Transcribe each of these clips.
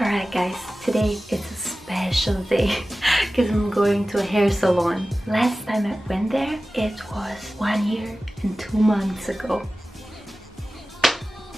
Alright guys, today it's a special day because I'm going to a hair salon. Last time I went there, it was one year and two months ago.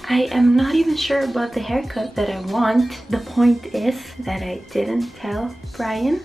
I am not even sure about the haircut that I want. The point is that I didn't tell Brian.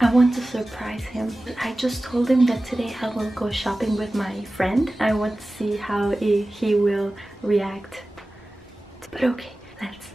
I want to surprise him. I just told him that today I will go shopping with my friend. I want to see how he will react. But okay, let's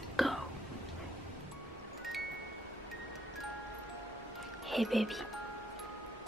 Hey baby.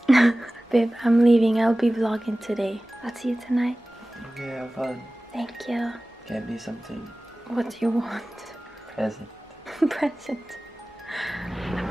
Babe, I'm leaving. I'll be vlogging today. I'll see you tonight. Okay, have fun. Thank you. Get me something. What do you want? Present. Present.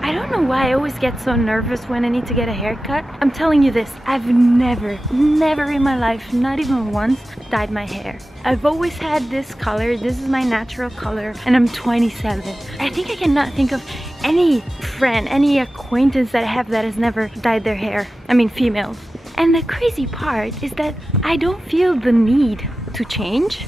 I don't know why I always get so nervous when I need to get a haircut. I'm telling you this, I've never, never in my life, not even once, dyed my hair. I've always had this color, this is my natural color, and I'm 27. I think I cannot think of any friend, any acquaintance that I have that has never dyed their hair. I mean females. And the crazy part is that I don't feel the need to change.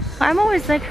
I'm always like,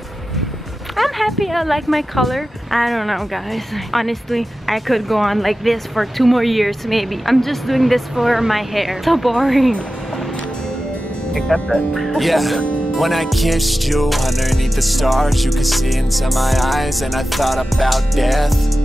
I'm happy I like my color. I don't know guys. Honestly, I could go on like this for two more years maybe. I'm just doing this for my hair. So boring. Yeah. When I kissed you underneath the stars, you could see into my eyes, and I thought about death.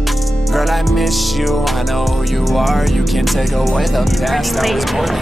Girl, I miss you, I know who you are. You can't take away the past.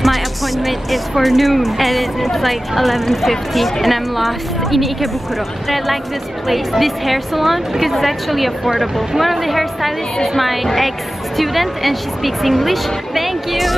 My appointment is for noon and it's like 11.50 and I'm lost in Ikebukuro. I like this place, this hair salon because it's actually affordable. One of the hairstylists is my ex-student and she speaks English. Thank you!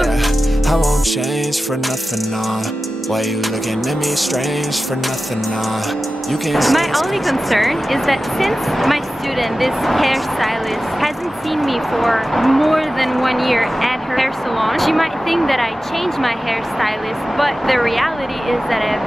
I won't change for nothing, nah why you looking at me strange for nothing, nah You can My only concern is that since my student, this hairstylist, hasn't seen me for more than one year at her hair salon, she might think that I changed my hairstylist, but the reality is that I've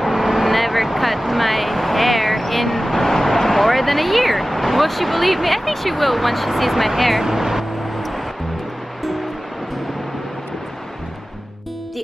never cut my hair in more than a year. Will she believe me? I think she will once she sees my hair.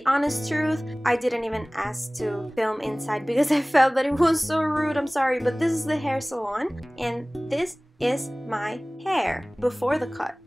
Honest truth, I didn't even ask to film inside because I felt that it was so rude. I'm sorry, but this is the hair salon and this is my hair before the cut.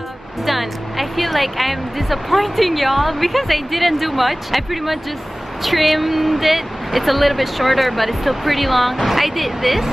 Uh, done. I feel like I'm disappointing y'all because I didn't do much. I pretty much just trimmed it. It's a little bit shorter, but it's still pretty long. I did this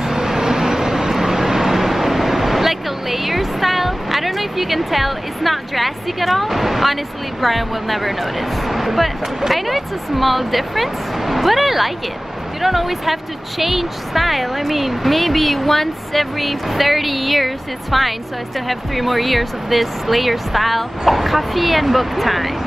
like a layer style. I don't know if you can tell, it's not drastic at all. Honestly, Brian will never notice. But I know it's a small difference, but I like it. You don't always have to change style. I mean, maybe once every 30 years it's fine. So I still have three more years of this layer style. Coffee and book time.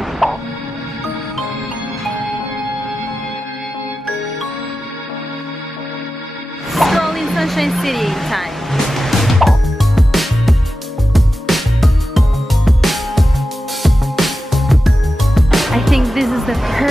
Sunshine City time.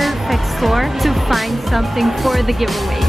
Perfect store to find something for the giveaway.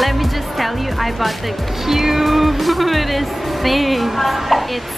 Let me just tell you, I bought the cutest thing. It's,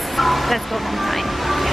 let's go home time.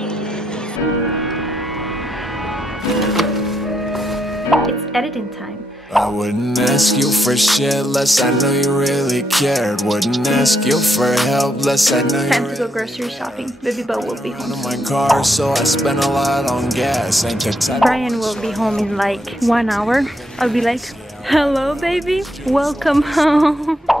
Editing time. I wouldn't ask you for shit unless I knew you really cared. Wouldn't ask you for help unless I knew Time to go grocery shopping. Baby Bo will be home. my car, so I spend a lot on gas. Ain't the type Brian will be home in like one hour. I'll be like, hello baby, welcome home.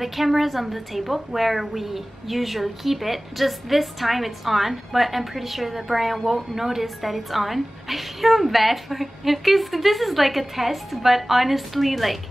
The camera is on the table where we usually keep it. Just this time it's on, but I'm pretty sure that Brian won't notice that it's on. I feel bad for him because this is like a test, but honestly like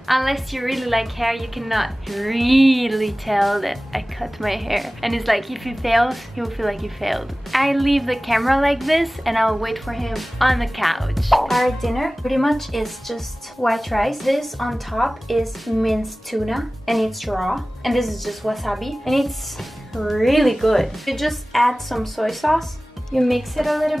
unless you really like hair you cannot really tell that I cut my hair. And it's like if he fails he will feel like he failed. I leave the camera like this and I'll wait for him on the couch. Our dinner pretty much is just white rice. This on top is minced tuna and it's raw. And this is just wasabi and it's really good. You just add some soy sauce you mix it a little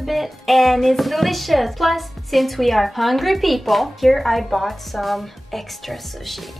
bit and it's delicious. Plus, since we are hungry people, here I bought some extra sushi.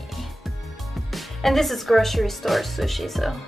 And this is grocery store sushi, so.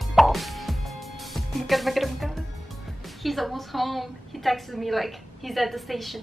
He's almost home. He texted me like he's at the station.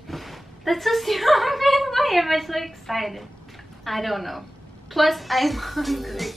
That's so stupid. Why am I so excited? I don't know. Plus, I'm hungry.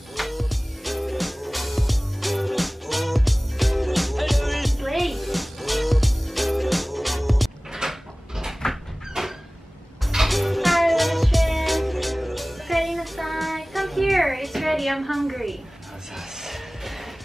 Ready. I'm hungry.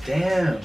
Damn.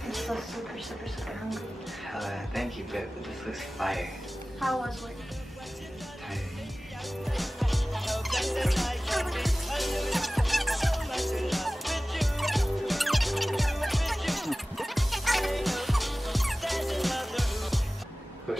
I'm so super, super, super hungry. Hell yeah, thank you, babe. This looks fire. How was work?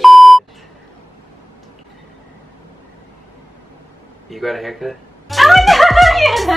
Oh. You got a haircut? I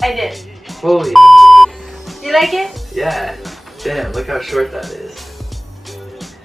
did. Holy You like it? Yeah. Damn, look how short that is.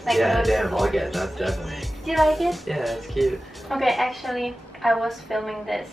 Like yeah, damn, noticeable. look at that's definitely. Do you like it? Yeah, it's cute. Okay, actually, I was filming this.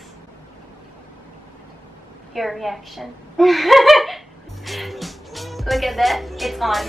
Your reaction. Look at that. It's on.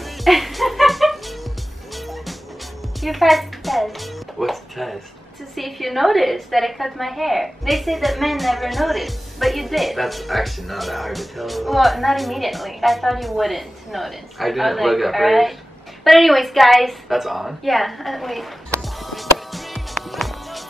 you press test What's the test? To see if you noticed that I cut my hair. They say that men never notice, but you did. That's actually not that hard to tell. Well, not immediately. I thought you wouldn't notice. I didn't was look like, at "Alright." first. But anyways, guys, That's on? Yeah, uh, wait.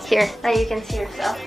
Here, now you can see yourself.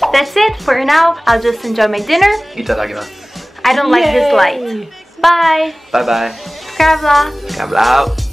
That's it for now. I'll just enjoy my dinner. Itadakimasu. I don't like this light. Bye. Bye bye. Skravla. Kabla out.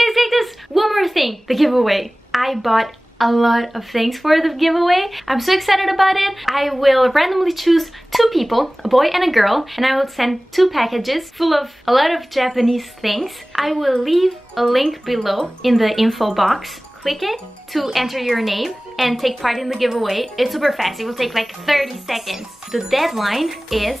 One more thing. The giveaway. I bought a lot of things for the giveaway. I'm so excited about it. I will randomly choose two people, a boy and a girl, and I will send two packages full of a lot of Japanese things. I will leave a link below in the info box. Click it to enter your name and take part in the giveaway. It's super fast. It will take like 30 seconds. The deadline is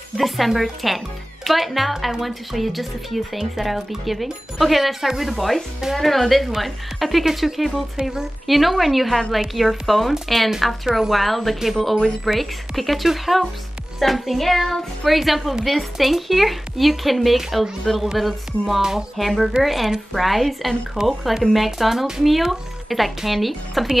December 10th. But now I want to show you just a few things that I'll be giving. Okay, let's start with the boys. I don't know, this one. A Pikachu cable saver. You know when you have like your phone and after a while the cable always breaks? Pikachu helps. Something else. For example, this thing here, you can make a little, little small hamburger and fries and Coke, like a McDonald's meal. It's like candy. Something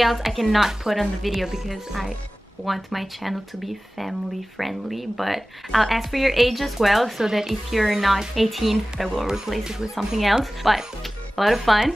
else I cannot put on the video because I want my channel to be family friendly but I'll ask for your age as well so that if you're not 18 I will replace it with something else but a lot of fun.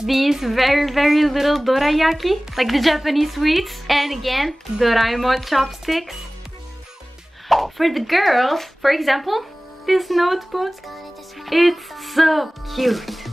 These very very little dorayaki like the Japanese sweets and again Doraemon chopsticks. For the girls for example this notebook it's so cute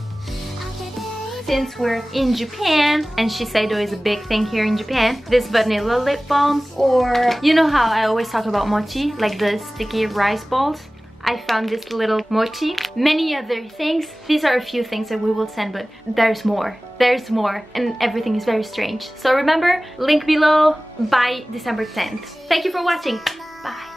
since we're in Japan and Shiseido is a big thing here in Japan this vanilla lip balm or you know how I always talk about mochi like the sticky rice balls? I found this little mochi. Many other things. These are a few things that we will send but there's more. There's more and everything is very strange. So remember link below by December 10th thank you for watching. Bye.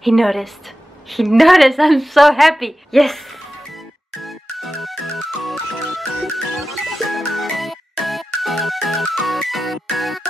He noticed. He noticed. I'm so happy. Yes Thank you.